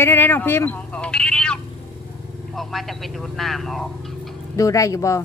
เป็นอะไรน้องพิมพ์ห้องก็ออกออกมาจะไปดูดน้ำออกดูได้อยู่บ่อืม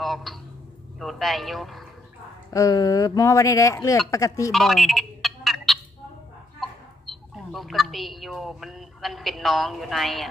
ออก ดูดได้อยู่เออหมอวันนี้ได้เลือดปกติบ่ปกติอยู่มันมันเป็นน้องอยู่ในอะ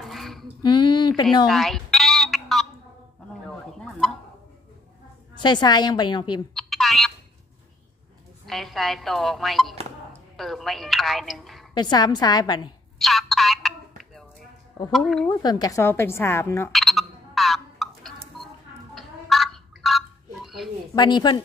อืมเป็นน้องใสใส่ทรายยังบ่นี่น้องพิมพ์ ๆใส่สายต่อออกมาอีกเติมมาอีกสายหนึ่ง เป็นสามทรายป่ะนี่เดี๋ยวโอ้โหเพิ่มจากสองเป็นสามเนาะบัดนี้เพิ่น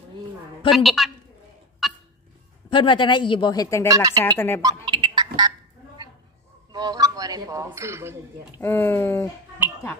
เพิ่นบ่เพิ่นว่าจังไดอีกบ่เฮ็ดจังไดรักษาจังไดบัดโบเพิ่นบ่ได้บอกเออจับ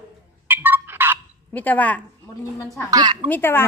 มีแต่ว่ามันยินมันสั่งมีแต่ว่า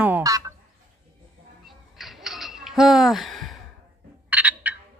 เฮ้อ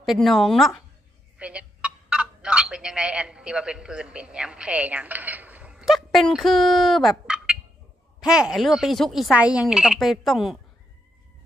เป็นน้องเนาะเป็นยัง น้องเป็นยังไงอันที่ว่าเป็นพื้นเป็นหยังแผลหยังจักเป็นคือแบบแพ้หรือว่าเป็นอีชุกอีไซหยังอยู่ต้องไปต้อง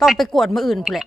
ต้องไปกวดมืออื่นพูนแหละ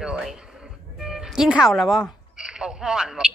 โดยกินข้าวแล้วบ่ออกห้อนบอก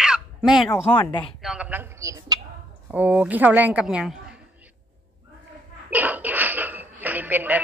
แม่นออกห้อนได้น้องกำลังกิน โอ้กินข้าวแรงกับหยังอันนี้เป็นอัน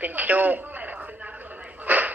เป็นโจ๊ก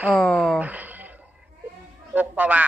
เออโจ๊กเพราะว่า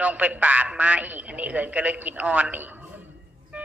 น้องไปปาดมาอีก อันนี้เอิญก็เลยกินอ่อนอีก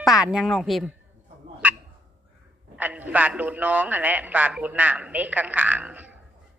ปาดหยังน้องพิมพ์ อันปาดดูดน้องอันแหละปาดดูดน้ำเด็กข้าง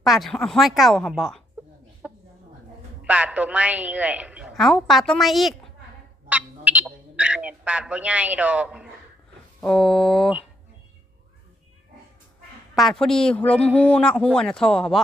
ปาดห้อยเก่าค่ะบ่ๆปาดตัวไม้เอ้ยเอาปาดต้นไม้อีก แม่นปาดบ่ใหญ่ดอก โอ้ปาดพอดีล้มหูเนาะหูอันน่ะท่อค่ะบ่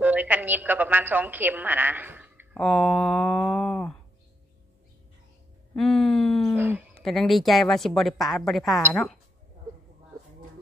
โดยคันยิบก็ประมาณสองเข็มค่ะนะ อ๋อ อืมก็ยังดีใจว่าสิบริปาดบริพาเนาะ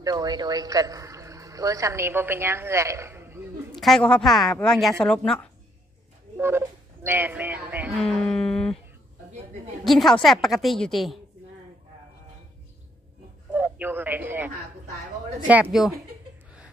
โดยโดยเกิดโอ้ยซ้ำนี้บ่เป็นหยังเอ้ยใครก็เขาผ่าวางยาสลบเนาะแม่นแม่นแม่นอืม กินข้าวแซ่บปกติอยู่ตีอยู่เอ้ยแท้ แซ่บอยู่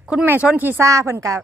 คุณแม่ชนทีซ่าเพิ่นกับ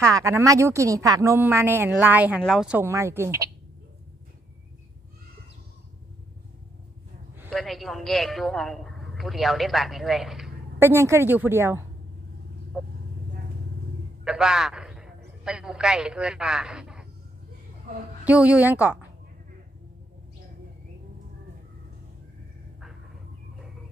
ผากอันนั้นมาอยู่กินนี่ผากนมมาในแอนไลน์หันเราส่งมาอยู่กินเพื่อนให้อยู่ห้องแยกอยู่ห้องผู้เดียวได้บาดนี้ด้วยเป็นยังเคยอยู่ผู้เดียวแต่ว่ามันอยู่ใกล้เพื่อนว่าอยู่อยู่ยังเกาะ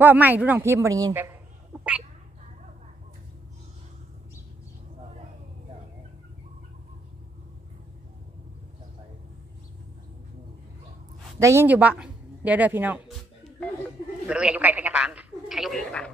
ว่าไม่รู้น้องพิมพ์บริยินแบบ ได้ยินอยู่บะเดี๋ยวเดี๋ยวพี่น้องเอื้อยอยู่ใกล้พยาบาลอายุพยาบาล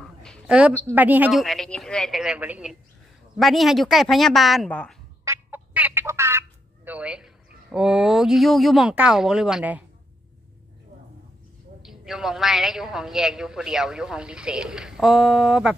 เออบัดนี้ให้อยู่น้งได้ยินเอื้อยแต่เอื้อยบ่ได้ยินบัดนี้ให้อยู่ใกล้พยาบาลบ่โดยโอ้อยู่อยู่อยู่หมองเก่าบอกเลยวันใดอยู่หมองไม้และอยู่ห้องแยกอยู่ผู้เดียวอยู่ห้องพิเศษโอ้แบบ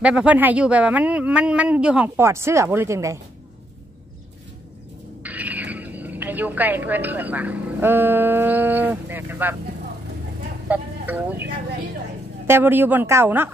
แบบว่าเพิ่นให้อยู่แบบว่ามันมันมันอยู่ห้องปลอดเสื้อบ่เลยจังใด อายุใกล้เพื่อนเพื่อนว่าเออแต่ว่าประตูแต่บ่ได้อยู่บนเก่าเนาะ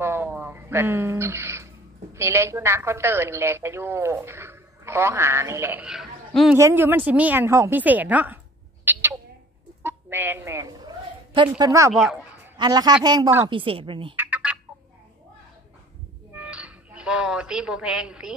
บ่กัอืนมนี่แหละอยู่นาเคาน์เตอร์นี่แหละก็อยู่ข้อหานี่แหละ อืมเห็นอยู่มันสิมีอันห้องพิเศษเนาะแมนแมนเพิ่นเพิ่นว่าบ่อันราคาแพงบ่ห้องพิเศษบัดนี้บ่ตีบ่แพงตี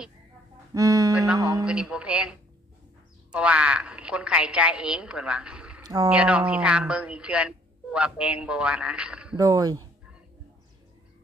อืมเพิ่นมาห้องคือนี่บ่แพงเพ ราะว่าคนไข้จ่ายเองเพิ่นว่าอ๋อเดี๋ยวน้องสิถามเบิ่งอีกเทื่อว่าแพงบ่นะโดย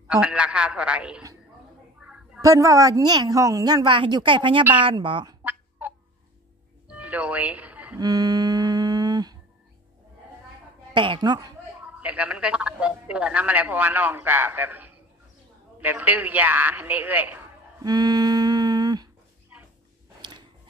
ว่ามันราคาเท่าไหร่เพิ่นว่าว่าแย่งห้องย้อนว่าอยู่ใกล้พยาบาลบ่โดย อืมแปลกเนาะแล้วก็มันก็เตือนนำอะไรเพราะว่าน้องก็แบบ แบบดื้อยาในเอ้ยอืม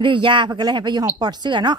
หรือยาเพิ่นก็เลยให้ไปอยู่ห้องปลอดเสื้อเนาะ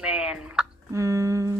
แมนอืม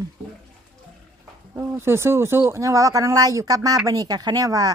โอ้สู้สู้สู้ยังว่าว่ากำลังไล่อยู่กลับมาบันนี้กับคะแนนว่า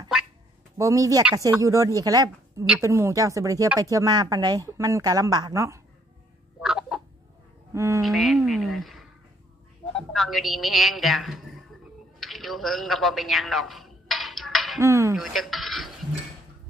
บ่มีเวียกกับเซอยู่โดนอีกแล้วอยู่เป็นหมู่เจ้าสิบริเที่ยวไปเที่ยวมาปันใดมันก็ลำบากเนาะอืมแมนแมนเลยน้องอยู่ดีมีแห้งจ้ะอยู่หึงก็บ่เป็นหยังดอก อืมอยู่จะ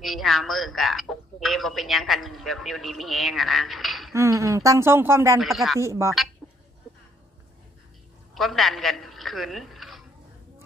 มีหามือกะโอเคบ่เป็นหยังคันแบบอยู่ดีมีแห้งอะนะอืมอืมตั้งทรงความดันปกติบ่ความดันกันขึ้น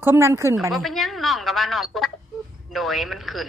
ความดันขึ้นบัดก็นี้เป็นหยังน้องกับว่าน้องปกติโดยมันขึ้น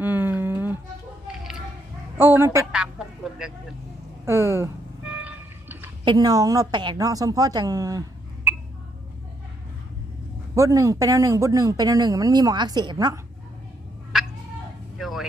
อืมโอ้มันเป็นตามความขึ้นก็ขึ้นเออ เป็นน้องเนาะแปลกเนาะสมพ่อจังบุตรหนึ่งเป็นแนวหนึ่งบุตรหนึ่งเป็นแนวหนึ่งมันมีหมองอักเสบเนาะ โดย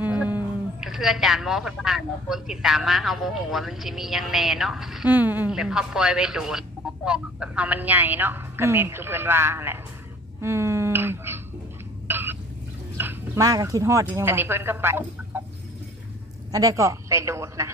อืมก็คืออาจารย์หมอเพิ่นว่าเนาะคนที่ตามมาเฮาบ่ฮู้ว่ามันสิมีหยังแน่เนาะอืมอืมแบบเฮาปล่อยไว้โดนแบบเฮามันใหญ่เนาะก็แม่นคือเพิ่นว่าแหละอืมมากกับคิดฮอดอยู่ยังอันวะนี้เพิ่นก็ไป อันใดก็ไปดูดนะ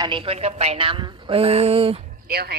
อันนี้เพิ่นก็ไปนำเออ เดี๋ยวให้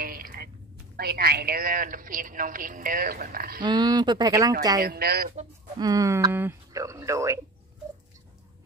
ไปถ่ายเด้อพิมพ์น้องพิมพ์เด้อเพิ่นว่าอืมไปไปกำลังใจ หน่อยหนึ่เด้ออืม โดยโดย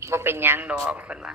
บ่เป็นหยังดอกเพิ่นว่า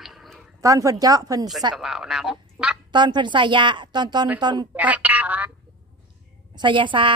ตอนเพิ่นเจาะเพิ่นเพิ่นใส่ก็เว้านำตอนเพิ่นใส่ยาตอนตอนตอนตอนใส่ยาซา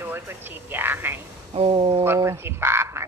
โดยเพิ่นฉีดยาให้โอ้ ก่อนเพิ่นสิปาดนะ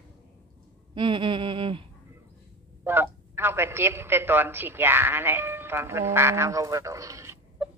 อืมอืมอืมอืมก็เฮาก็เจ็บแต่ตอนฉีดยานั่นแหละตอนเพิ่นปาดเฮาก็บ่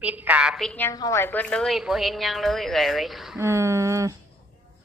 ปิดตาปิดหยังเฮาไว้เบิดเลยบ่เห็นหยังเลยเอ้ยเอ้ยอืม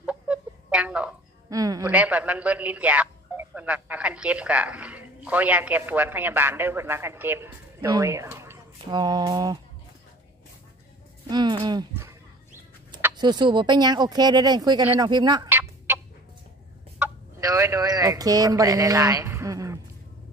บ่เห็นหยังดอกอืมอื ผู้มได้บัดมันเบิดฤทธิ์ยาเพิ่นว่าคันเจ็บก็ขอยาแก้ปวดพยาบาลเด้อเพิ่นว่าคันเจ็บ โดยอ๋ออืมอืมสู้ๆบ่เป็นหยังโอเคได้ได้คุยกันแล้วน้องพิมพ์เนาะโดยโดยโอเคบ่ได้หมีลายอืมอืม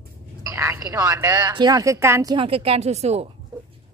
ๆอะคิดฮอดเด้อขี้ฮอนคือการขี้ฮอนคือการสู้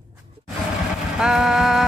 ๆอ่า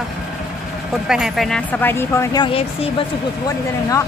คนไปไหนไปนะสบายดีพ่อแม่พี่น้องเอฟซีเบิร์ดสุขุทั่วดีจังหนึ่งเนาะ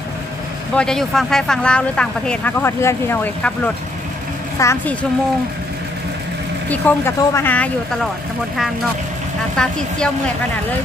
บ่จะอยู่ฝั่งไทยฝั่งลาวหรือต่างประเทศฮะก็ฮอดเทือนพี่น้องเอ้ยขับรถสามสี่ชั่วโมง พี่คมกับโทรมาหาอยู่ตลอดสมุนทางเนาะนาตาซีเซี่ยวเมื่อยขนาดเลย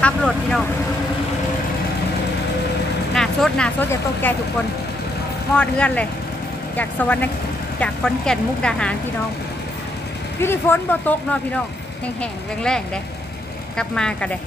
ขับรถพี่น้องหนาชดหนาชดอย่าตกใจทุกคนมอดเทือนเลย จากสวรรค์จากขอนแก่นมุกดาหารพี่น้องพี่ที่ฝนบ่ตกเนาะพี่น้องแห้งๆแรงๆเด้กลับมากันเด้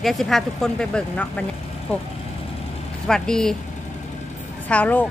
เดี๋ยวสิพาทุกคนไปเบิ่งเนาะบรรยากาศ สวัสดี ชาวโลก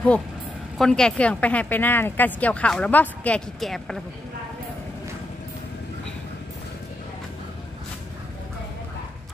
โอ้คนแก่เครื่องไปให้ไปหน้านี่ใกล้สิเกี่ยวเข่าวแล้วบ่แก่ขี้แก่ไปแล้วพุ่น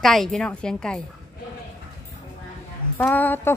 ไก่พี่น้องเสียงไก่ป้าโต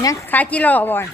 เนี่ยขายกิโลบ่อย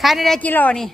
ขายได้ได้กิโลนี่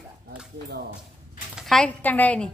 ขายจังได้นี่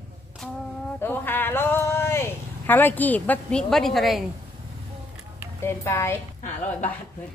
โตหาร้อยหาร้อยกี่เบิดนี่เบิดนี่เท่าไรนี่เดินไปหาร้อยบาทเพิ่น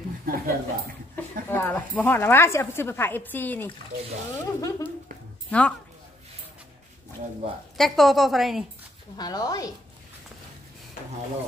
ว่าละบ่ฮอดละว่าสิเอาไปซื้อไปฝากเอฟซีนี่เนาะแจ็คโตโตเท่าไรนี่หาร้อย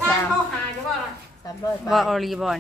สามสามร้อยบาทบ่ออลีบอน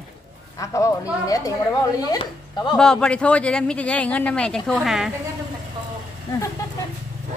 อะเขาบอกลีนเนี่ยติงมาได้บอกลีนเขาบอกบ่บ่ได้โทรจะได้มิจะได้เงินนะแม่จังโทรหา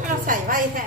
เราใส่ไว้แท้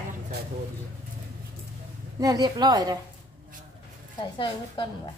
เนี่ยเรียบร้อยเลยใส่ใส่ไว้ก่อนว่ะ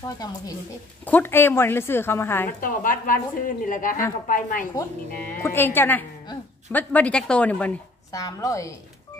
พ่อจำมาเห็นสิคุดเองบ่หรือซื้อเขามาขายต่อบัตรวันซื่นนี่แหละก็หาก็ไปใหม่นี่นะคุดเองเจ้านะอืมเบิดเบิดดิจักโตนี่บ่นี่สามร้อย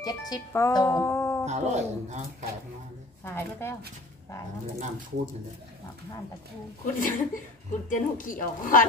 เจ็ดสิบโอ้โตหาร้อยทางขายมาขายไปแล้วขายแล้วแล้วน้ำพูดเลยห้านตะกูคุณคุณจะนุขี่ออกก่อน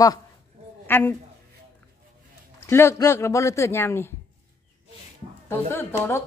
บ่อัน เลิกเลิกแล้วบ่เลยตื่นยามนี่โตตื้นโตลึก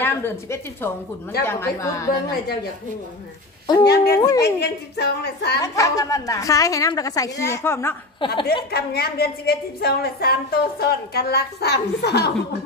ยามเดือนสิบเอ็ดสิบสองขุนมันเจ้าจังก็ไงไปคุมาดเบิ้งเลยเจ้าอยากหูฮะโอ้ยยามเดือนสิบเอ็ดเดือนสิบสองเลยสามแล้วโตทำกันนั่นน่ะขายให้น้ำแล้วก็ใส่ขี้พร้อมเนาะกับเดือนคำยามเดือนสิบเอ็ดสิบสองเลยสามโตซ้อนกันรักสามเศร้า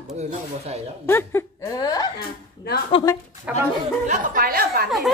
คนอื่นเราก็บ่ใส่แล้วเอออะเนาะโอ้ยเขาบอกแล้วก็ไปแล้วป่านนี้ไ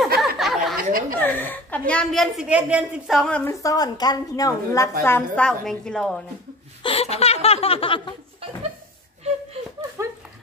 ปเยอะเลยกับยามเดือนสิบเอ็ดเดือนสิบสองแล้วมันซ้อนกันพี่น้องรักสามเศร้าแมงกิโลนะ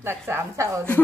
หลักสามเท่าสิ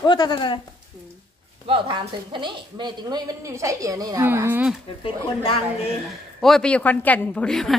โอ้ตายตายตายบอกถามถึงแค่นี้แม่ติงนุ้ยมันอยู่ใช้เดียวนี่นะอืว่ะมเป็นคนดังเลยโอ้ยไปอยู่คอนแก่นพอดีมา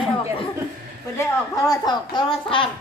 มันได้ออกโทรทัศน์โทรทัศน์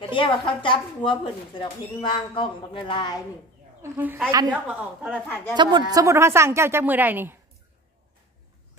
ก็เดียวว่าเขาจับหัวเพิ่นสะดอกเห็นวางกล้องบักละลายนี่ใครเนาะมาออกโทรทัศน์ยาสมุดสมุดเขาสั่งเจ้าจากมือใดนี่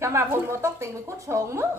ก็มาผมโมตกติงไปคุดชงมึง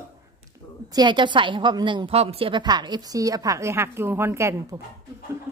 เสียให้เจ้าใส่ให้พร้อมหนึ่งพร้อมเสียไปผักเอฟซีเอาผักเอ้ยหักอยู่คอนแก่นปุ๊บ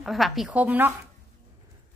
เอาไปผักพี่คมเนาะ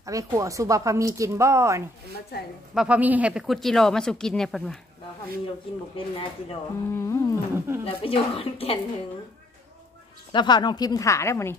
เอาเอาไปขั่วสู่บ่พอมีกินบ่นี่เอามาใส่เลยบ่พอมีให้ไปขุดจิโร่มาสู่กินเนี่ยเพิ่นว่าเราพอมีเรากินบุกเป็นนะจิโร่อืมแล้วไปอยู่คนแก่นถึงแล้วพอน้องพิมพ์ถ่าได้บ่นี่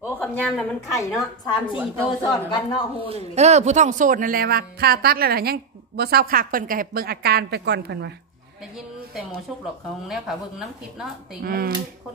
โอ้คำยำน่ะมันไข่เนาะสามสี่โตวซ้อนกันเนาะหูหนึ่งนี่เออผู้ท้องโสดนั่นแหละว่าผ่าตัดแล้วล่ะยังบ่เศร้าคักเพิ่นก็ให้เบิ่งอาการไปก่อนเพิ่นว่า ได้ยินแต่หมูชุกหรอกของแนวขาเบิ่งน้ำคลิปเนาะติงอืม คน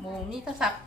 หมูมีโทรศัพท์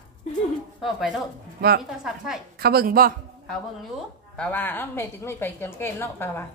ก็ไปโลดบ่ มีโทรศัพท์ใช่เขาเบิ่งบ่เขาเบิ่งอยู่เขาว่าเอ้าแม่ติดไม่ไปเกินเกณฑ์เนาะเขาว่า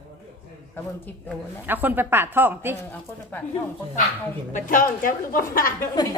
เขาเบิ่งคลิปตัวแล้วเอาคนไปปาดท้องเอติอเอาคนไปปัดช่องคนช่องเขาปัดช่องเจ้าคือประมาณนี้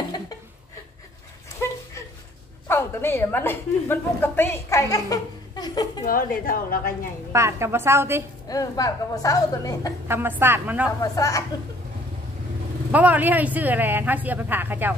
ช่องตัวนี้มันมันปกติใครกันเพราะเดี๋ยวท้องเราก็ใหญ่นี่ปาดกับบ่เศร้าติเออบ้านกับบ่เศร้าตัวนี้ธรรมศาสตร์มันเนาะธรรมชาติ บ่เว้าเรียกให้ซื้ออะไรเฮาสิเอาไปผ่าเขาเจ้า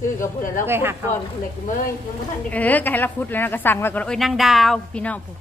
ซื้อกับผู้ใดเราเคยหักก่เขาอนผู้ใดก็เมื่อยยังไม่ทันได้เออก็ให้เราคุดแล้วเราก็สั่งไว้ก่อนโอ้ยนางดาวพี่น้องผู้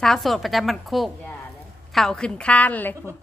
สาวโสดประจำบันโคกอย่าเลยเถ่าขึ้นข้านเลยผู้อ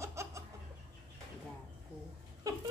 ย่ากู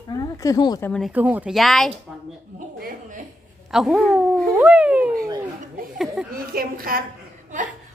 อ่าคือหูแต่มันนี่คือหูแต่ยายมันเนี่ยเอาหูยมีเข็มขัด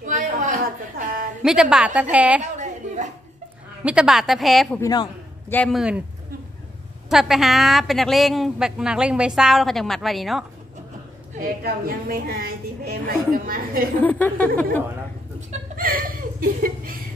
ไม่ว่าสถานมีแต่บาทตะแพมีแต่บาทตะแพผู้พี่น้อง ยายหมื่นถ้าไปหาเป็นนักเลงแบบนักเลงใบเศร้าแล้วเขาจะมัดไว้นี่เนาะแผลเก่ายังไม่หายตีแผลใหม่ก็มาต่อแล้ว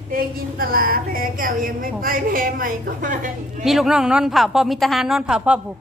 เพลงกินตลาแผลเก่ายังไม่ไปแผลใหม่ก็มาอีกแล้วมีลูกน้องนอนเผาพ่อมีทหารนอนเผาพ่อผู้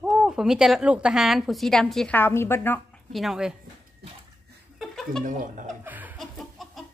โอ้ผมมีแต่ลูกทหารผู้สีดำสีขาวมีเบิดเนาะพี่น้องเอ้ยกินตลอดเลย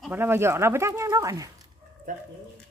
บอกเราว่าหยอกเราไปจักยังเนาะ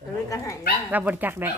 อันน่ะจักแล้วมันก็หายแล้วเราบริจักได้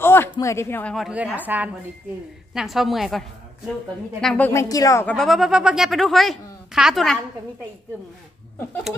โอ้ยเมื่อยดิพี่น้องไอ้หอเทือนหาซานบริจือนั่งเศร้าเมื่อยก่อนลูกก็มีแต่นั่งเบิกแมงกี่หลอกก่อนบ๊บบ๊บบ๊บบ๊บอย่าไปดูเฮ้ยขาตัวน่ะก็มีแต่อีกกึ่มค่ะ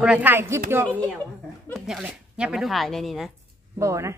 กูเลยถ่ายคลิปอยู่เหนียวเนี่ยเลยอย่าไปดูถ่ายในนี้นะโบนะ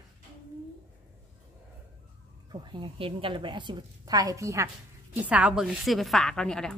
โอ้ยเห็นกันเลยไปอาชีพถ่ายให้พี่หักพี่สาวเบิ่งซื้อไปฝากเราเนี่ยเอาแล้ว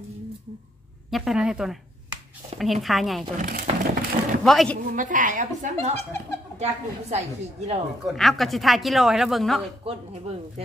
ยับไปนั่นให้ตัวน่ะมันเห็นขาใหญ่ตัวน่ะ บอกไอ้คุณมาถ่ายเอาไปซ้ำเนาะจากอยู่ผู้ใส่ขีดกิโลก้นเอากระสิถ่ายกิโลให้เราเบิ่งเนาะเปิดก้นให้เบิ่งเสร็จ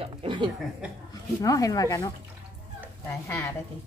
เนาะเห็นว่ากันเนาะตายห่าได้ที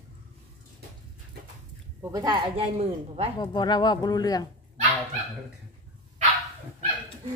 ผมไปถ่ายเอายายหมื่นผมไปบ่บ่เราว่าบ่รู้เรื่องได้ถึ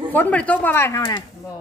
งคนบริโตกมาบ้านเฮาน่ะบ่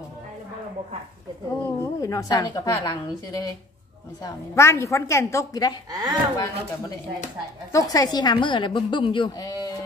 โอ้ยเนาะเช้าสั่งนี่กับผ้าหลังนี่ซื้อได้ไม่เช้านี่นะบ้านอยู่ขอนแก่นตกอยู่ได้อ้าวบ้านนี่กับบ่ได้ใส่ใส่ตกใส่สีหามือเลยบึ้มบึ้มๆอยู่เออ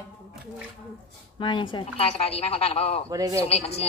มายังใส่ค่ะสบายดีมากคนบ้านนะบ่บริเวณส่งเลขบัญชี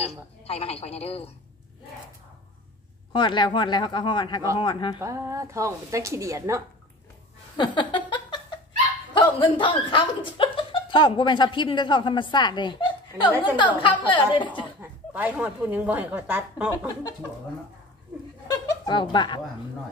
ไทยมาให้คอยในเด้อฮอดแล้วฮอดแล้วเขาก็ฮอดฮักก็ฮอดฮะป้าทองเป็นตะขี้เดียดเนาะท่องเงินท่องคท้องกูเป็นชาวพิมพ์ได้ท้องธรรมศาสตร์เลยอันนั้นจังบอกเขาตัดออกค่ะไปหอดผู้หนึงบ่ให้เขาตัดออกบอกแล้วเนาะเอาบาปเพราะว่ามันน้อย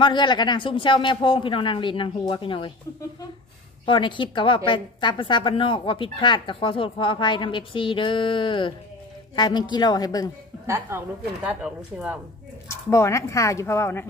มอดเฮือนแล้วก็นางซุ่มเซลแม่โพงพี่น้องนางลินนางหัวพี่น้องเอ้ย พอในคลิปก็ว่าไปตามภาษาบ้านนอกว่าผิดพลาดก็ขอโทษขออภัยนำเอฟซีเด้อถ่ายมันกิโลให้เบิ่งตัดออกดูขึ้นตัดออกดูสิว่าบ่อนะข่าวอยู่เพราะว่านะำ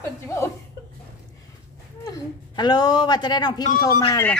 เป็นจิ๋วฮัลโหลว่าจะได้น้องพิมพ์โทรมาเลย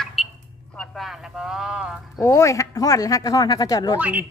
ฮอดบ้านแล้วบ่โอ้ยฮอดแล้วฮักก็ฮอดฮักก็จอดรถนี่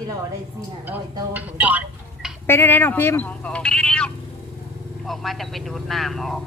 กิโลได้สี่ห้าร้อยโตเป็นได้น้องพิมพ์ห้ องก็ออกออกมาจะไปดูดน้ำออก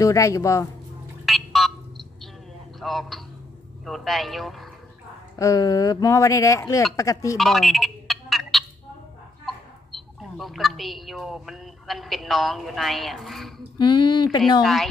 ดูได้อยู่บ่อืมออก ดูดได้อยู่เออหมอวันนี้แหละเลือดปกติบ่ปกติอยู่มันมันเป็นน้องอยู่ในอะอืมเป็นน้องสาย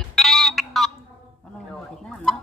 เอาน้องไปนั่นเนาะ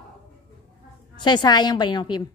ใส่ทรายยังบ่ได้น้องพิมพ์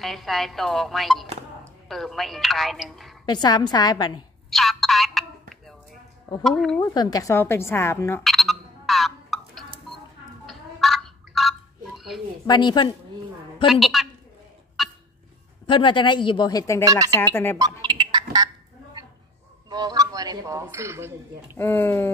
สายสายต่อออกมาอีกเปิดมาอีกสายหนึ่งเป็นสามทรายป่ะนี่ สามสายโอ้โหเพิ่มจากสองเป็นสามเนาะบันนี้เพิ่นเพิ่นบ่เพิ่นว่าจังไดอีบ่เฮ็ดจังไดรักษาจังไดบัดโบเพิ่นบ่ได้บอกเออ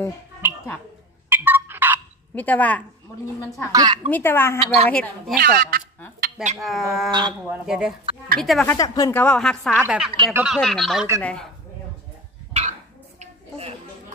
จับมีแต่ว่าบ่ได้ยินมันช่างมีมีแต่ว่าแบบว่าเฮ็ดหยังก็ฮะแบบเอ่อเดี๋ยวเด้อมีแต่ว่าเขาจะเพิ่นก็เว้ารักษาแบบแบบเพิ่นน่ะบ่รู้จังได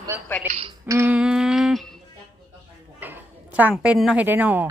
เบิ่งไปเลยอืมสั่งเป็นเนาะเฮ็ดได้เนาะ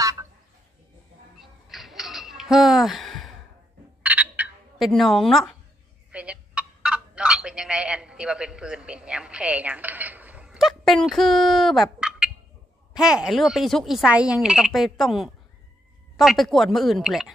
เฮ้อเป็นน้องเนาะเป็นยังน้องเป็นยังไงอันที่ว่าเป็นพื้นเป็นหยังแผลหยังจักเป็นคือแบบแพ้หรือว่าเป็นอีซุกอีไซหยังนี่ต้องไปต้อง ต้องไปกวดมืออื่นพู้นแหละ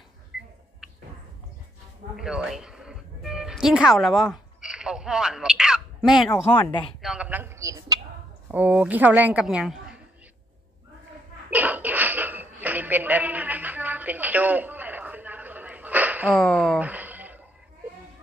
โดยกินข้าวแล้วบ่ออกห้อนบอกแม่นออกห้อนได้น้องกำลังกิน โอ้กินข้าวแรงกับหยังอันนี้เป็นอันเป็นโจ๊กเออ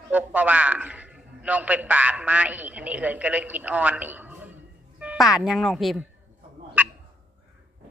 โจ๊กเพราะว่าน้องไปปาดมาอีก อันนี้เอิญก็เลยกินอ่อนอีกปาดหยังน้องพิมพ์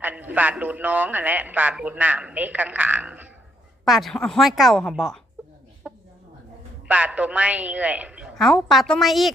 อันปาดดูดน้องอันแหละปาดดูดน้ำเด็กข้างปาดห้อยเก่าค่ะบ่ๆปาดตัวไม้เอ้ยเอาปาดต้นไม้อีก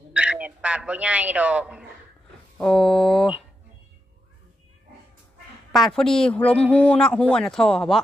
แม่นปาดบ่ใหญ่ดอก โอ้ปาดพอดีล้มหูเนาะหูอันน่ะท่อค่ะบ่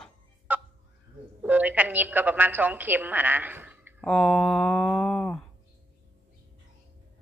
โดยคันยิบก็ประมาณสองเข็มค่ะนะอ๋อ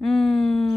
อื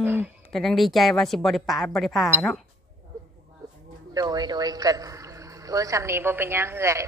มก็ยังดีใจว่าสิบริปาดบริพาเนาะ โดยโดยก็โอ้ยซำนี้บ่เป็นหยังเอ้ย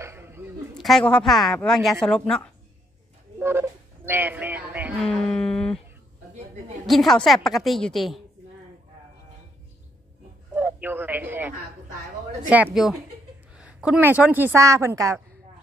ใครก็เขาผ่าวางยาสลบเนาะ แม่นแม่นแม่น อืม กินข้าวแซ่บปกติอยู่ติอยู่เอ้ยแท้แซ่บอยู่ คุณแม่ชนทีซ่าเพิ่นกับ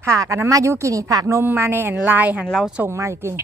ผากอันนั้นมาอยุกินนี่ผากนมมาในแอนไลน์หันเราส่งมาอยู่กิน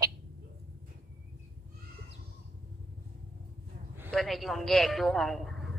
เพิ่นให้อยู่ห้องแยกอยู่ห้อง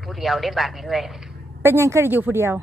ผู้เดียวได้บาดนี้เลยเป็นยังเคยอยู่ผู้เดียว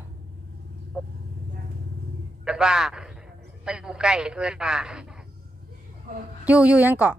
แต่ว่ามันอยู่ใกล้เพิ่นว่าอยู่อยู่ยังเกาะ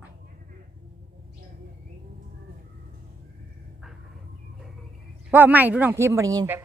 ว่าไม่ดูน้องพิมพ์บริยินแบบ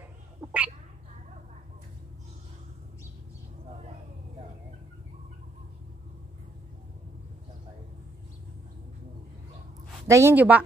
ได้ยินอยู่บะ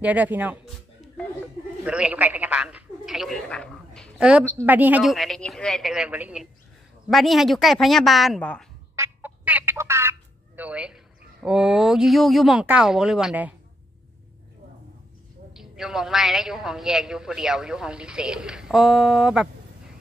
เดี๋ยวเดี๋ยวพี่น้องหรืออยู่ใกล้พยาบาลอายุพยาบาลเออบัดนี้ให้อยู่น้องได้ยินเอ้ยแต่เอ้ยบ่ได้ยินบัดนี้ให้อยู่ใกล้พยาบาลบ่โดย โอ้อยู่อยู่อยู่หมองเก่าบอกเลยวันใด อยู่หมองไม้และอยู่ห้องแยกอยู่ผู้เดียวอยู่ห้องพิเศษโอ้แบบ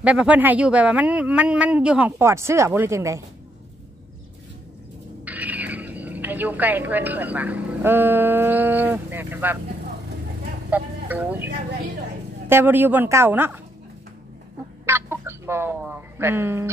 แบบว่าเพิ่นให้อยู่แบบว่ามันมันมันอยู่ห้องปลอดเสื้อบ่เลยจังใดอายุใกล้เพื่อนเพื่อนว่าเออแต่ว่าประตูแต่บ่ได้อยู่บนเก่าเนาะบ่กัอืนม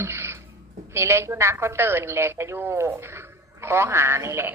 นี่แหละอยู่นาเคาน์เตอร์นี่แหละก็อยู่คอหานี่แหละ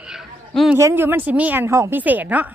อืมเห็นอยู่มันสิมีอันห้องพิเศษเนาะ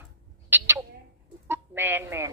แมนแมน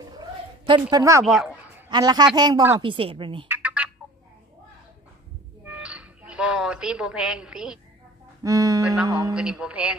เพิ่นเพิ่นว่าบ่อันราคาแพงบ่ห้องพิเศษบัดนี้บ่ตีบ่แพงตีอืมเพิ่นมาห้องตัวนี้บ่แพง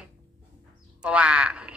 เพราะว่า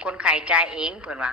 คนขายจ่ายเองเพิ่นว่า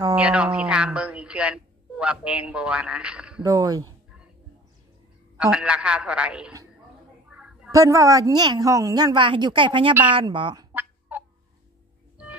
อ๋อเดี๋ยวน้องสิถามเบิ่งอีกเทื่อนว่าแพงบ่ว่านะโดยว่ามันราคาเท่าไหร่เพิ่นว่าว่าแย่งห้องย้อนว่าอยู่ใกล้พยาบาลบ่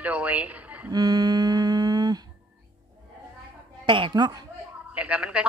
โดย อืม แปลกเนาะแต่ก็มันก็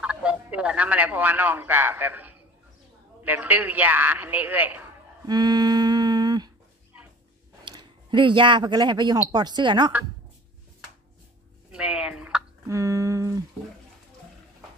เชื่อนำอะไรเพราะว่าน้องก็แบบ แบบดื้อยานี่เอ้ยอืมหรือยาเพิ่นก็เลยให้ไปอยู่ห้องปลอดเสื้อเนาะแมนอืม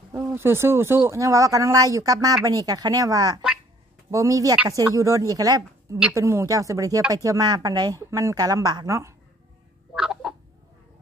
โอ้สู้สู้สู้ยังว่าว่ากำลังไล่อยู่กลับมาบันนี้กับคะแนนว่าบ่มีเวียกกับเซอยู่โดนอีกแล้วอยู่เป็นหมู่เจ้าสิบริเที่ยวไปเที่ยวมาปันใดมันก็ลำบากเนาะ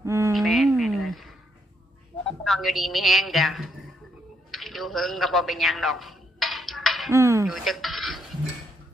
อืมแม่ นแม่นเลยน้องอยู่ดีมีแห้งจ้ะอยู่เฮิงก็บ่เป็นหยังดอก อืมอยู่จัก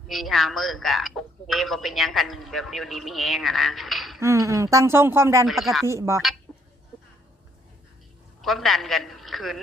มีหามือกะโอเคบ่เป็นหยังคันแบบอยู่ดีมีแห้งอะนะอืมอืมตั้งทรงความดันปกติบ่ความดันกันขึ้น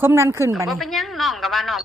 ความดันขึ้นบัดบ่นี้เป็นหยังน้องก็ว่าน้อง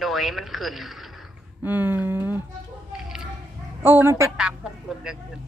โดยมันขึ้น อืมโอ้มันเป็นตามความขึ้นก็ขึ้น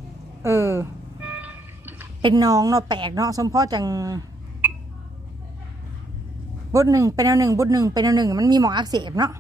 เออ เป็นน้องเนาะแปลกเนาะสมพ่อจัง บุตรหนึ่งเป็นแนวหนึ่งบุตรหนึ่งเป็นแนวหนึ่งมันมีหมองอักเสบเนาะ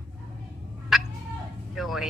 โดย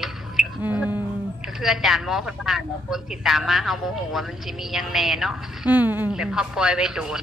อืมก็คืออาจารย์หมอเพิ่นว่าเนาะคนที่ตามมาเฮาบ่ฮู้ว่ามันสิมีหยังแน่เนาะอืมอืมแบบเฮาปล่อยไว้โดน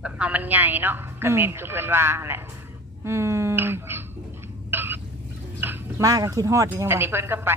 แบบเฮามันใหญ่เนาะก็แม่นคือเพิ่นว่าแหละอืมมากก็คิดฮอดอยู่ยังอันวะนี้เพิ่นก็ไป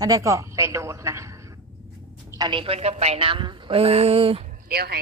อันใดก็ไปดูดนะอันนี้เพิ่นก็ไปนำเออเดี๋ยวให้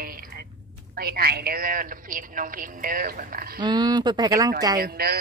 ไปไหนเด้อน้องพิมพ์น้องพิมพ์เด้อเพิ่นว่าอืมเปิดไปให้กำลังใจ หน่อยหนึ่งเด้อ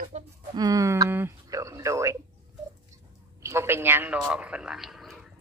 อืม โดยโดยบ่เป็นหยังดอกเพิ่นว่า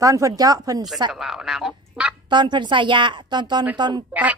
ตอนเพิ่นเจาะเพิ่นเพิ่นใส่ก็เว้านำตอนเพิ่นใส่ยาตอนตอนตอนตอน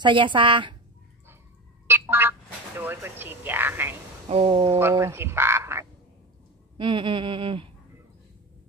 ใส่ยาซา โดยเพิ่นฉีดยาให้โอ้ก่อนเพิ่นสิปาดนะอืมอืมอืมอืม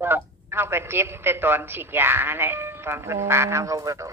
ก็เฮาก็เจ็บแต่ตอนฉีดยาแหละตอนเพิ่นปาดอ๋อเฮาก็บ่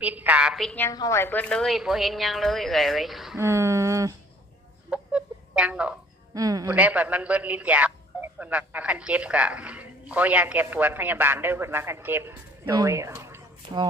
ปิดตาปิดหยังเฮาไว้เบิดเลยบ่เห็นหยังเลยเอ้ยเอ้ยอืมบ่เห็นหยังดอกอืมอืผู้มใดบัดมันเบิดฤทธิ์ยาเพิ่นว่าคันเจ็บก็ขอยาแก้ปวดพยาบาลเด้อเพิ่นว่าคันเจ็บ โดยอ๋อ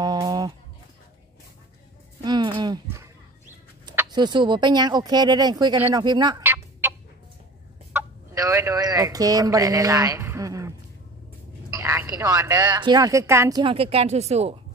อืมอืมสู้ๆบ่เป็นหยังโอเคได้ได้คุยกันในน้องพิมพ์เนาะโดยโดยโอเคบ่ได้มีหลายอืมอืมๆอ่ากินฮอดเด้อขี้ฮอดคือการขี้ฮอดคือการสู้ๆ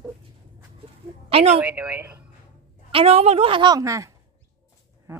ไอ้น้อง โดยโดยไอ้น้องเบังดูหาทองฮะเอา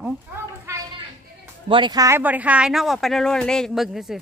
บริขายบริขายเนาะว่าไปแล้วโลดเล่เบิ่งซื่อ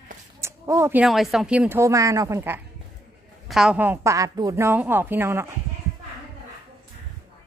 ๆโอ้พี่น้องไอ้สองพิมพ์โทรมาเนาะเพิ่นกะข่าวห้องปาดดูดน้องออกพี่น้องเนาะ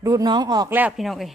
ดูดน้องออกแล้วพี่น้องเอ้ย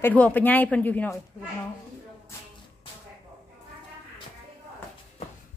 เป็นห่วงเป็นใยเพิ่นอยู่พี่น้องเอ้ยดูดน้อง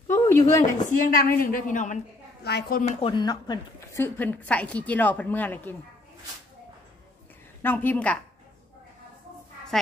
โอ้อยู่เพื่อนกันเสียงดังนิดหนึ่งเด้วยพี่น้องมันหลายคนมันอนเนาะเพิ่น ซื้อเพิ่นใส่ขี้จิรอเพิ่นเมื่ออะไรกิน น้องพิมพ์กะ ใส่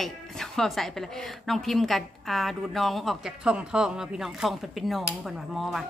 พอใส่ไปเลยน้องพิมพ์กะอ่าดูดน้องออกจากท้องท้องเนาะพี่น้องท้องเป็นเป็นน้องเพิ่นว่ามอว่า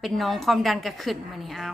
เป็นน้องความดันก็ขึ้นมาเนี่ยเอา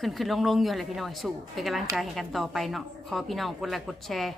ขึ้นขึ้นลงลงอยู่อะไรพี่น้องสู้เป็นกำลังใจให้กันต่อไปเนาะขอพี่น้องกดไลค์กดแชร์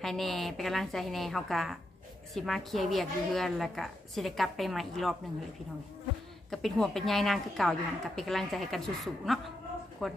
ให้แน่เป็นกำลังใจให้แน่เฮากะสิมาเคลียร์เวียกอยู่เพื่อนแล้วก็สิได้กลับไปใหม่อีกรอบหนึ่งเลยพี่น้องก็เป็นห่วงเป็นใยนางคือเก่าอยู่หันกับเป็นกำลังใจให้กันสู้ๆเนาะ คน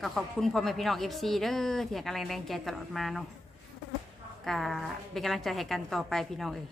ก็ขอบคุณพ่อแม่พี่น้อง FC เด้อที่ให้กำลังแรงใจตลอดมาเนาะก็เป็นกำลังใจให้กันต่อไปพี่น้องเอย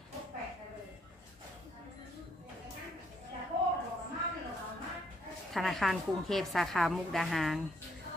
ธนาคารกรุงเทพสาขามุกดาหาร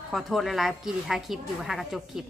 ขอโทษหลายๆกีดีท้ายคลิปอยู่หากระจบคลิป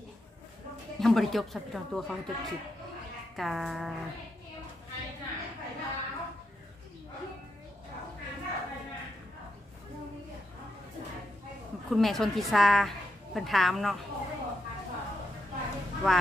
ยังบริจบสักพี่น้องตัวเขาให้จบคลิปกา คุณแม่ชนทิซาเพิ่นถามเนาะว่า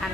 อัน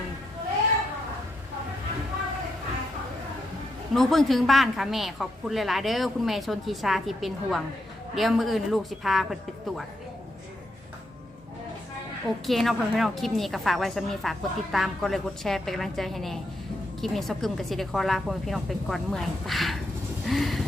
หนูเพิ่งถึงบ้านค่ะแม่ขอบคุณหลายๆเด้อคุณแม่ชนทิชาที่เป็นห่วง เดี๋ยวมืออื่นลูกสิพาเพิ่นไปตรวจโอเคเนาะเพื่อนๆเนาะคลิปนี้ก็ฝากไว้สำนีฝากกดติดตามกดไลค์กดแชร์เป็นกำลังใจให้แน่คลิปนี้ซอกกึมกับสิได้ขอลาพ่อแม่พี่น้องไปก่อนเมื่อยตา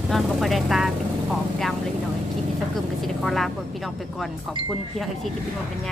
นอนบ่ค่อยได้ตาเป็นหม่องดำเลยพี่น้องคลิปนี้สกึมกับสิได้ขอลาพ่อแม่พี่น้องไปก่อนขอบคุณพี่น้อง FC ที่เป็นห่วงเป็นใย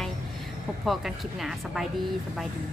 พบพอกันคลิปหน้าสบายดีสบายดี